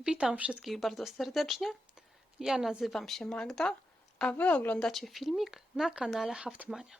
Witam wszystkich bardzo serdecznie. Ja nazywam się Magda, a Wy oglądacie filmik na kanale Haftmania.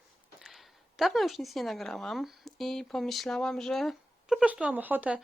Dawno już nic nie nagrałam i pomyślałam, że po prostu mam ochotę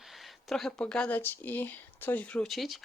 trochę pogadać i coś wrzucić.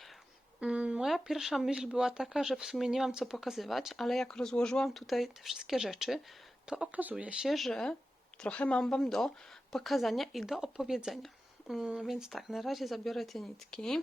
Mm, Moja pierwsza myśl była taka, że w sumie nie mam co pokazywać, ale jak rozłożyłam tutaj te wszystkie rzeczy, to okazuje się, że trochę mam Wam do pokazania i do opowiedzenia. Mm, Więc tak, na razie zabiorę te nitki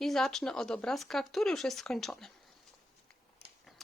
i zacznę od obrazka, który już jest skończony.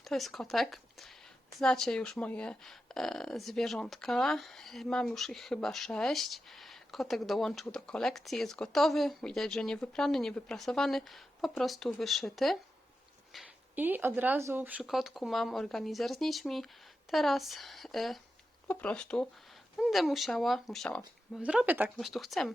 To jest kotek. Znacie już moje e, zwierzątka. Mam już ich chyba sześć. Kotek dołączył do kolekcji, jest gotowy. Widać, że nie wyprany, nie wyprasowany, po prostu wyszyty. I od razu przy kotku mam organizer z nićmi. Teraz e, po prostu będę musiała, musiała, zrobię tak, po prostu chcę,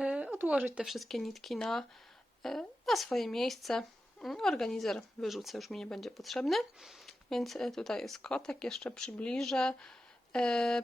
e, odłożyć te wszystkie nitki na, e, na swoje miejsce. Mm, Organizer wyrzucę, już mi nie będzie potrzebny. Więc e, tutaj jest kotek, jeszcze przybliżę.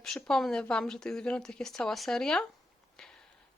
Przypomnę Wam, że tych zwierzątek jest cała seria.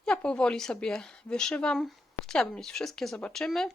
Ja powoli sobie wyszywam. Chciałabym mieć wszystkie, zobaczymy.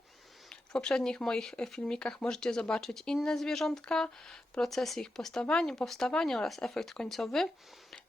W poprzednich moich filmikach możecie zobaczyć inne zwierzątka, procesy ich powstawania, powstawania oraz efekt końcowy.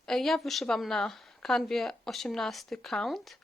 E, Ja wyszywam na kanwie 18 count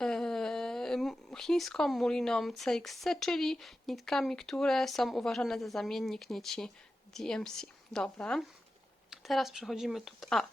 e, chińską muliną CXC, czyli nitkami, które są uważane za zamiennik nici DMC. Dobra. Teraz przechodzimy tu. A,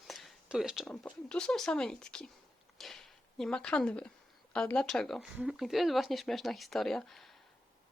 tu jeszcze Wam powiem. Tu są same nitki. Nie ma kanwy. A dlaczego? I to jest właśnie śmieszna historia.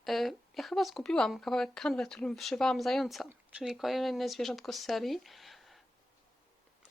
E, Ja chyba zgubiłam kawałek kanwy, którym wyszywałam zająca, czyli kolejne zwierzątko z serii.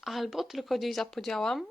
Albo tylko gdzieś zapodziałam.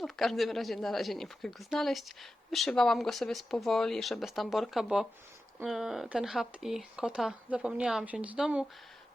No w każdym razie na razie nie mogę go znaleźć. Wyszywałam go sobie z powoli, jeszcze bez tamborka, bo e, ten haft i kota zapomniałam wziąć z domu.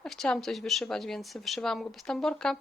A chciałam coś wyszywać, więc wyszywałam go bez tamborka.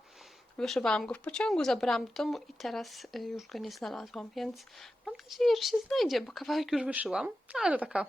Wyszywałam go w pociągu, zabrałam do domu i teraz y, już go nie znalazłam, więc mam nadzieję, że się znajdzie, bo kawałek już wyszyłam, ale to taka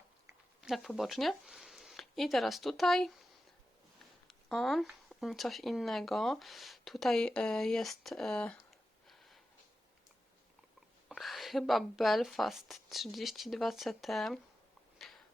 jak pobocznie. I teraz tutaj o, mm, coś innego. Tutaj y, jest y, chyba Belfast 32 CT.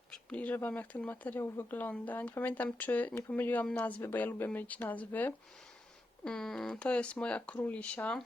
Przybliżę Wam, jak ten materiał wygląda. Nie pamiętam, czy nie pomyliłam nazwy, bo ja lubię mylić nazwy. Mm, To jest moja królisia.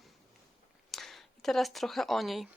I teraz trochę o niej.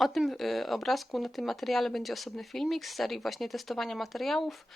O tym y, obrazku, na tym materiale będzie osobny filmik z serii właśnie testowania materiałów.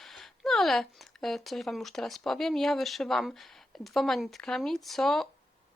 No ale y, coś Wam już teraz powiem. Ja wyszywam dwoma nitkami, co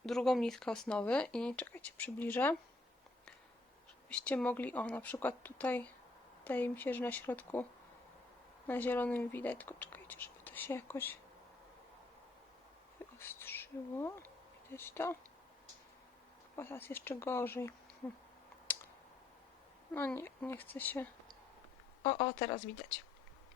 drugą nitkę osnowy. I czekajcie, przybliżę. Żebyście mogli, o na przykład tutaj wydaje mi się, że na środku na zielonym widać, tylko czekajcie, żeby to się jakoś wyostrzyło. Widać to? Chyba teraz jeszcze gorzej. No nie, nie chcę się... O, o, teraz widać,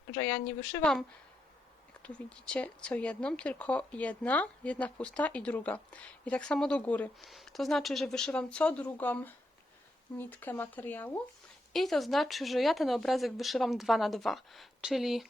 że ja nie wyszywam, jak tu widzicie, co jedną, tylko jedna, jedna pusta i druga. I tak samo do góry. To znaczy, że wyszywam co drugą nitkę materiału i to znaczy, że ja ten obrazek wyszywam dwa na dwa, czyli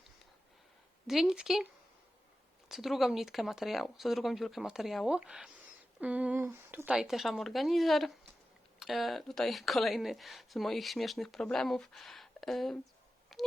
dwie nitki, co drugą nitkę materiału, co drugą dziurkę materiału. Mm, Tutaj też mam organizer. E, Tutaj kolejny z moich śmiesznych problemów. E,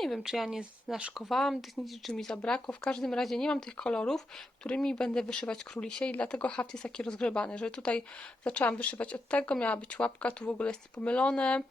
Nie wiem, czy ja nie znaszkowałam tych nici, czy mi zabrakło. W każdym razie nie mam tych kolorów, którymi będę wyszywać królisie i dlatego haft jest taki rozgrzebany, że tutaj zaczęłam wyszywać od tego, miała być łapka, tu w ogóle jest pomylone.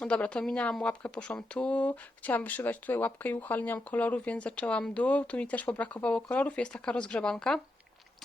No dobra, to minęłam łapkę, poszłam tu. Chciałam wyszywać tutaj łapkę i ucho, ale nie mam kolorów, więc zaczęłam dół. Tu mi też pobrakowało kolorów, jest taka rozgrzebanka.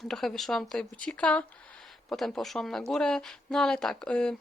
Trochę wyszyłam tutaj bucika, potem poszłam na górę. No ale tak, y,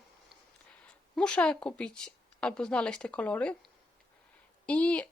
muszę kupić albo znaleźć te kolory i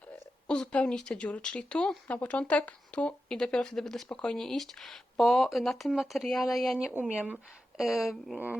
uzupełnić te dziury, czyli tu na początek, tu i dopiero wtedy będę spokojnie iść, bo na tym materiale ja nie umiem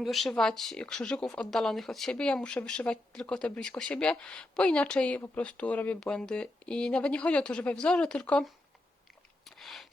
wyszywać krzyżyków oddalonych od siebie, ja muszę wyszywać tylko te blisko siebie, bo inaczej po prostu robię błędy. I nawet nie chodzi o to, że we wzorze, tylko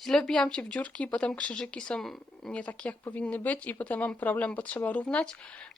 źle wbijam się w dziurki, potem krzyżyki są nie takie jak powinny być i potem mam problem, bo trzeba równać.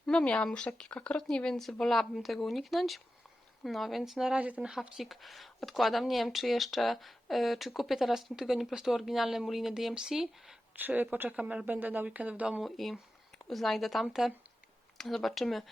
No miałam już tak kilkakrotnie, więc wolałabym tego uniknąć. No, więc na razie ten hafcik odkładam. Nie wiem, czy jeszcze, y, czy kupię teraz w tym tygodniu po prostu oryginalne muliny DMC, czy poczekam, aż będę na weekend w domu i znajdę tamte. Zobaczymy,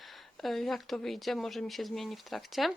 y, jak to wyjdzie. Może mi się zmieni w trakcie.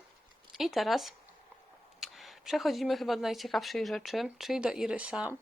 I teraz przechodzimy chyba do najciekawszej rzeczy, czyli do irysa.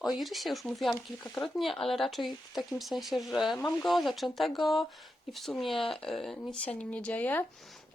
O irysie już mówiłam kilkakrotnie, ale raczej w takim sensie, że mam go zaczętego i w sumie y, nic się nim nie dzieje.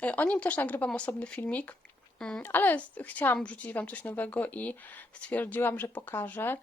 Y, o nim też nagrywam osobny filmik, mm, ale chciałam wrzucić Wam coś nowego i stwierdziłam, że pokażę.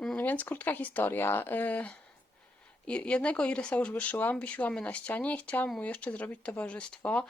Mm, Więc krótka historia. Y, Jednego irysa już wyszyłam, wisiłam na ścianie i chciałam mu jeszcze zrobić towarzystwo,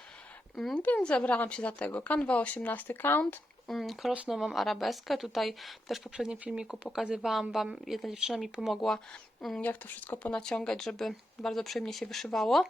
więc zabrałam się za tego. Canva 18 count, mm, krosnową arabeskę. Tutaj też w poprzednim filmiku pokazywałam Wam, jedna dziewczyna mi pomogła, mm, jak to wszystko ponaciągać, żeby bardzo przyjemnie się wyszywało.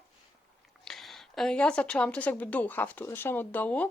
E, Ja zaczęłam, to jest jakby dół haftu, zaczęłam od dołu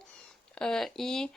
e, i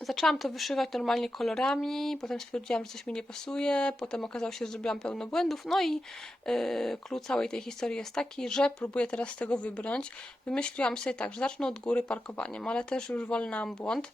zaczęłam to wyszywać normalnie kolorami, potem stwierdziłam, że coś mi nie pasuje, potem okazało się, że zrobiłam pełno błędów, no i yy, clue całej tej historii jest taki, że próbuję teraz z tego wybrnąć. Wymyśliłam sobie tak, że zacznę od góry parkowaniem, ale też już wolnałam błąd.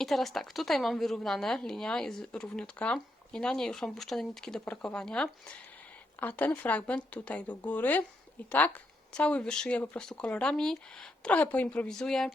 I teraz tak, tutaj mam wyrównane, linia jest równiutka i na niej już mam puszczone nitki do parkowania, a ten fragment tutaj do góry i tak cały wyszyję po prostu kolorami, trochę poimprowizuję,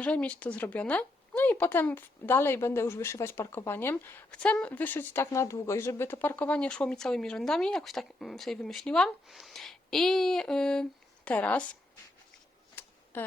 żeby mieć to zrobione. No i potem dalej będę już wyszywać parkowaniem. Chcę wyszyć tak na długość, żeby to parkowanie szło mi całymi rzędami, jakoś tak mm, sobie wymyśliłam. I y, teraz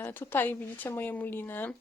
y, tutaj widzicie moje muliny.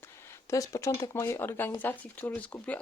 To jest początek mojej organizacji, który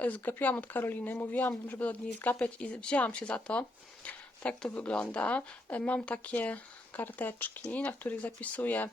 zgapiłam od Karoliny. Mówiłam, żeby od niej zgapiać i wzięłam się za to. Tak to wygląda. Y, Mam takie karteczki, na których zapisuję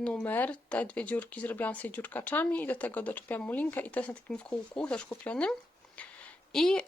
numer. Te dwie dziurki zrobiłam sobie dziurkaczami i do tego doczepiam mulinkę i to jest na takim kółku też kupionym. I y,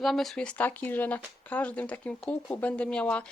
zamysł jest taki, że na każdym takim kółku będę miała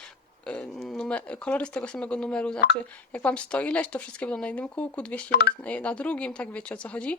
y, numer, kolory z tego samego numeru, znaczy jak Wam 100 ileś, to wszystkie będą na jednym kółku, 200 ileś na, drugim, tak wiecie o co chodzi.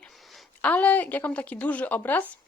Ale jak mam taki duży obraz,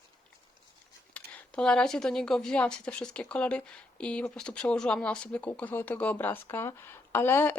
to na razie do niego wzięłam sobie te wszystkie kolory i po prostu przełożyłam na osobne kółko do tego obrazka, ale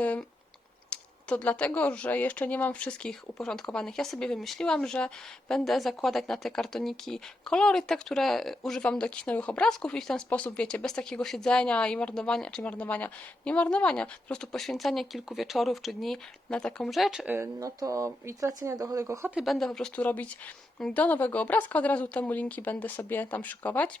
to dlatego, że jeszcze nie mam wszystkich uporządkowanych. Ja sobie wymyśliłam, że będę zakładać na te kartoniki kolory, te, które używam do jakichś nowych obrazków i w ten sposób, wiecie, bez takiego siedzenia i marnowania, czy marnowania, nie marnowania, po prostu poświęcania kilku wieczorów czy dni na taką rzecz, y, no to i tracenia do tego ochoty będę po prostu robić do nowego obrazka, od razu temu linki będę sobie tam szykować.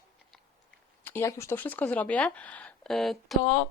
I jak już to wszystko zrobię, y, to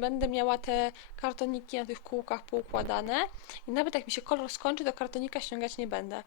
będę miała te kartoniki na tych kółkach poukładane i nawet jak mi się kolor skończy, to kartonika ściągać nie będę.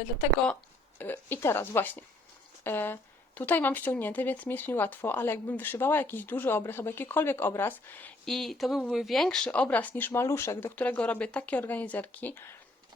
Y, Dlatego y, i teraz właśnie. y, Tutaj mam ściągnięte, więc mi jest mi łatwo, ale jakbym wyszywała jakiś duży obraz albo jakikolwiek obraz i to byłby większy obraz niż maluszek, do którego robię takie organizerki,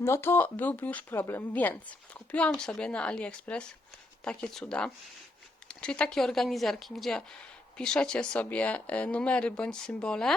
no to byłby już problem. Więc kupiłam sobie na AliExpress takie cuda, czyli takie organizerki, gdzie piszecie sobie e, numery bądź symbole.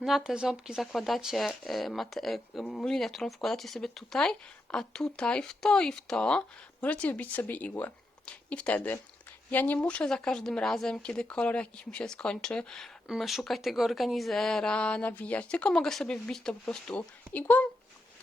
Na te ząbki zakładacie e, mate- e, mulinę, którą wkładacie sobie tutaj, a tutaj w to i w to możecie wbić sobie igłę. I wtedy ja nie muszę za każdym razem, kiedy kolor jakiś mi się skończy, szukać tego organizera, nawijać, tylko mogę sobie wbić to po prostu igłą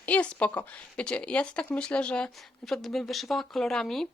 i jest spoko. Wiecie, ja tak myślę, że na przykład gdybym wyszywała kolorami,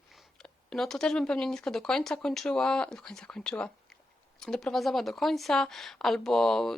no to też bym pewnie nitka do końca kończyła, do końca kończyła, doprowadzała do końca, albo,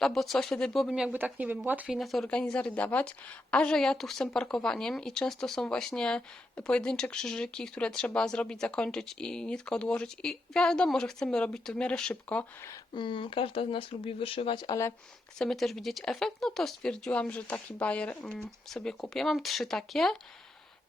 albo coś, wtedy byłoby mi jakby tak, nie wiem, łatwiej na te organizary dawać, a że ja tu chcę parkowaniem i często są właśnie pojedyncze krzyżyki, które trzeba zrobić, zakończyć i nitkę odłożyć. I wiadomo, że chcemy robić to w miarę szybko, Mm, każda z nas lubi wyszywać, ale chcemy też widzieć efekt, no to stwierdziłam, że taki bajer mm, sobie kupię. Mam trzy takie,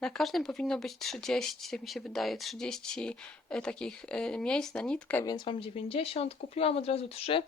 na każdym powinno być 30, jak mi się wydaje, 30 e, takich e, miejsc na nitkę, więc mam 90. Kupiłam od razu 3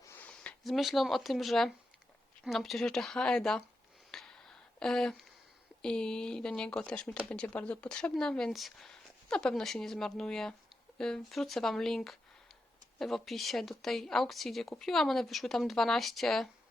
z myślą o tym, że mam przecież jeszcze Haeda e, i do niego też mi to będzie bardzo potrzebne, więc na pewno się nie zmarnuje. Wrzucę Wam link w opisie do tej aukcji, gdzie kupiłam. One wyszły tam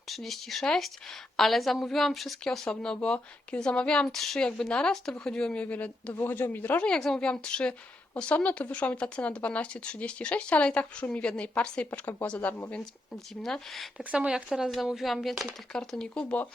12,36, ale zamówiłam wszystkie osobno, bo kiedy zamawiałam trzy jakby naraz, to wychodziło mi o wiele, to wychodziło mi drożej. Jak zamówiłam trzy osobno, to wyszła mi ta cena 12,36, ale i tak przyszły mi w jednej parce i paczka była za darmo, więc dziwne. Tak samo jak teraz zamówiłam więcej tych kartoników, bo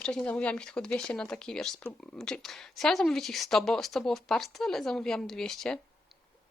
wcześniej zamówiłam ich tylko 200 na taki, wiesz, sprób... Czyli chciałam zamówić ich 100, bo 100 było w parce, ale zamówiłam 200.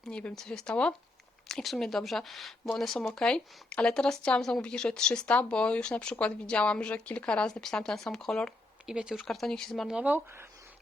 Nie wiem, co się stało. I w sumie dobrze, bo one są ok. Ale teraz chciałam zamówić jeszcze 300, bo już na przykład widziałam, że kilka razy napisałam ten sam kolor i wiecie, już kartonik się zmarnował.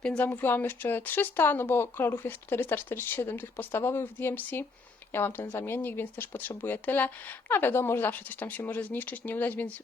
więc zamówiłam jeszcze 300, no bo kolorów jest 447 tych podstawowych w DMC. Ja mam ten zamiennik, więc też potrzebuję tyle, a wiadomo, że zawsze coś tam się może zniszczyć, nie udać, więc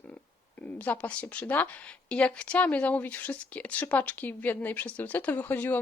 zapas się przyda. I jak chciałam je zamówić wszystkie, trzy paczki w jednej przesyłce, to wychodziło,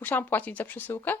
musiałam płacić za przesyłkę,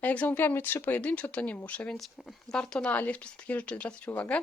a jak zamówiłam je trzy pojedynczo, to nie muszę, więc warto na na takie rzeczy zwracać uwagę.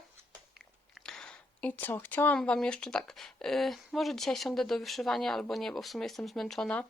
I co? Chciałam Wam jeszcze tak. Yy, może dzisiaj siądę do wyszywania, albo nie, bo w sumie jestem zmęczona.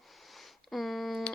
Mm,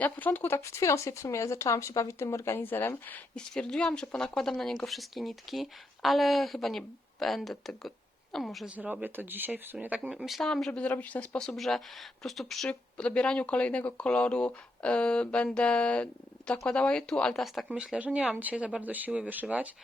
na początku, tak przed chwilą sobie w sumie zaczęłam się bawić tym organizerem i stwierdziłam, że ponakładam na niego wszystkie nitki, ale chyba nie będę tego. No może zrobię to dzisiaj w sumie. Tak my- myślałam, żeby zrobić w ten sposób, że po prostu przy dobieraniu kolejnego koloru yy, będę zakładała je tu, ale teraz tak myślę, że nie mam dzisiaj za bardzo siły wyszywać.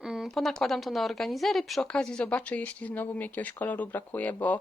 Mm, Ponakładam to na organizery, przy okazji zobaczę, jeśli znowu mi jakiegoś koloru brakuje, bo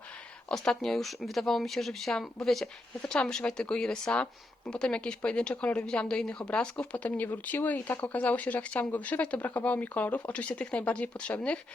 ostatnio już wydawało mi się, że wzięłam, bo wiecie, ja zaczęłam wyszywać tego irysa, potem jakieś pojedyncze kolory wzięłam do innych obrazków, potem nie wróciły i tak okazało się, że jak chciałam go wyszywać, to brakowało mi kolorów, oczywiście tych najbardziej potrzebnych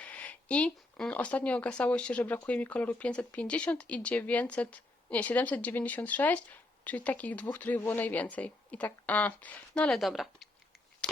i mm, ostatnio okazało się, że brakuje mi koloru 550 i 900, nie, 796, czyli takich dwóch, których było najwięcej. I tak, a, no ale dobra.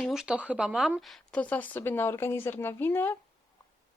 Już to chyba mam. To zaraz sobie na organizer nawinę.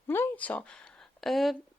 No i co? Y.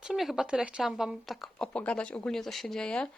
W sumie chyba tyle chciałam Wam tak opogadać ogólnie, co się dzieje.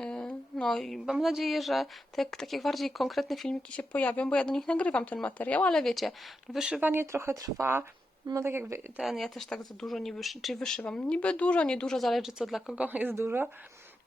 Y, No i mam nadzieję, że te takie bardziej konkretne filmiki się pojawią, bo ja do nich nagrywam ten materiał, ale wiecie, wyszywanie trochę trwa. No tak jak ten, ja też tak za dużo nie wyszy, czy wyszywam. Niby dużo, nie dużo, zależy co dla kogo jest dużo.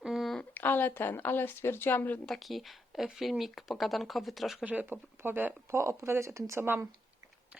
Mm, ale ten, ale stwierdziłam, że taki e, filmik pogadankowy troszkę, żeby po, powie, poopowiadać o tym, co mam,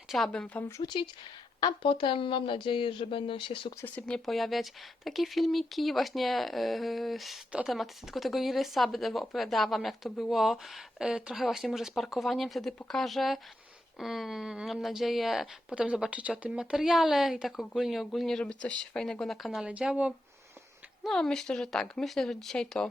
chciałabym Wam wrzucić, a potem mam nadzieję, że będą się sukcesywnie pojawiać takie filmiki właśnie yy, o tematyce tylko tego irysa, będę opowiadała Wam, jak to było, yy, trochę właśnie może z parkowaniem wtedy pokażę. Mm, Mam nadzieję, potem zobaczycie o tym materiale i tak ogólnie, ogólnie, żeby coś fajnego na kanale działo. No, a myślę, że tak. Myślę, że dzisiaj to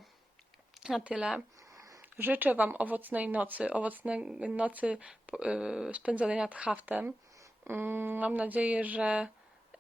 na tyle. Życzę Wam owocnej nocy, owocnej nocy yy, spędzonej nad haftem. Mm, Mam nadzieję, że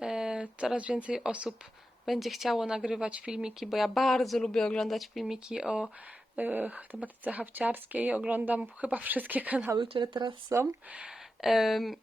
e, coraz więcej osób będzie chciało nagrywać filmiki, bo ja bardzo lubię oglądać filmiki o e, tematyce hafciarskiej. Oglądam chyba wszystkie kanały, które teraz są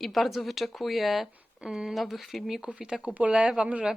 i bardzo wyczekuję mm, nowych filmików i tak ubolewam, że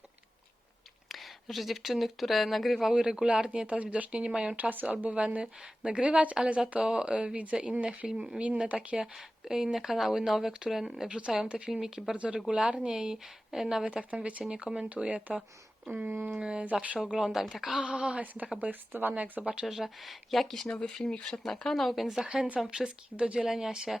że dziewczyny, które nagrywały regularnie, teraz widocznie nie mają czasu albo weny nagrywać, ale za to e, widzę inne film, inne takie, e, inne kanały nowe, które wrzucają te filmiki bardzo regularnie i e, nawet jak tam wiecie, nie komentuję, to mm, zawsze oglądam i tak, a jestem taka podekscytowana, jak zobaczę, że jakiś nowy filmik wszedł na kanał, więc zachęcam wszystkich do dzielenia się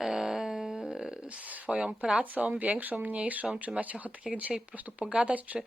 e, swoją pracą, większą, mniejszą, czy macie ochotę, tak jak dzisiaj, po prostu pogadać, czy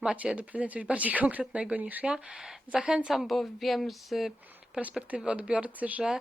macie do powiedzenia coś bardziej konkretnego niż ja. Zachęcam, bo wiem z perspektywy odbiorcy, że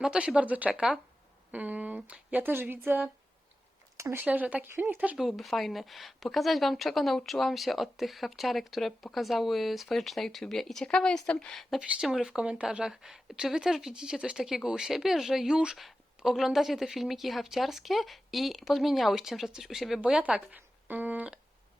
na to się bardzo czeka. Mm, Ja też widzę, myślę, że taki filmik też byłby fajny. Pokazać Wam, czego nauczyłam się od tych hapciarek, które pokazały swoje rzeczy na YouTubie. I ciekawa jestem, napiszcie może w komentarzach, czy Wy też widzicie coś takiego u siebie, że już oglądacie te filmiki hapciarskie i podmieniałyście przykład coś u siebie, bo ja tak, mm,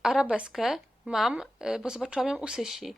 arabeskę mam, y, bo zobaczyłam ją u Sysi.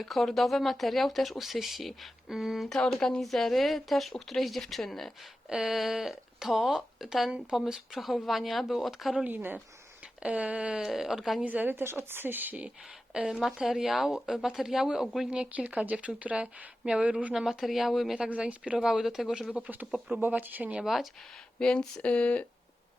Y, Kordowy materiał też u Sysi. Mm, Te organizery też u którejś dziewczyny. Y, To, ten pomysł przechowywania był od Karoliny. Y, Organizery też od Sysi. Y, Materiał, y, materiały ogólnie kilka dziewczyn, które miały różne materiały, mnie tak zainspirowały do tego, żeby po prostu popróbować i się nie bać. Więc y,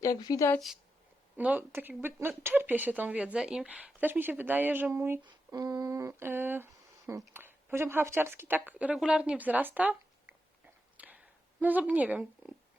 jak widać, no tak jakby no, czerpie się tą wiedzę i też mi się wydaje, że mój mm, e, hmm, poziom hafciarski tak regularnie wzrasta. No nie wiem,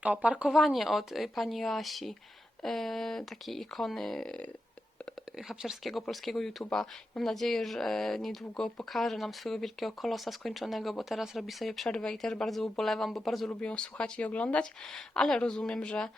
o parkowanie od y, pani Joasi, e, takiej ikony y, hapciarskiego polskiego YouTube'a. Mam nadzieję, że niedługo pokaże nam swojego wielkiego kolosa skończonego, bo teraz robi sobie przerwę i też bardzo ubolewam, bo bardzo lubię ją słuchać i oglądać, ale rozumiem, że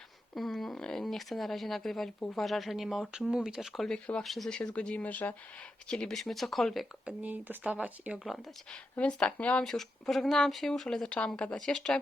nie chcę na razie nagrywać, bo uważa, że nie ma o czym mówić, aczkolwiek chyba wszyscy się zgodzimy, że chcielibyśmy cokolwiek od niej dostawać i oglądać. No więc tak, miałam się już, pożegnałam się już, ale zaczęłam gadać jeszcze,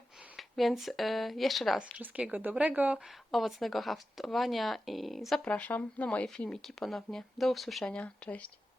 więc y, jeszcze raz wszystkiego dobrego, owocnego haftowania i zapraszam na moje filmiki ponownie. Do usłyszenia, cześć.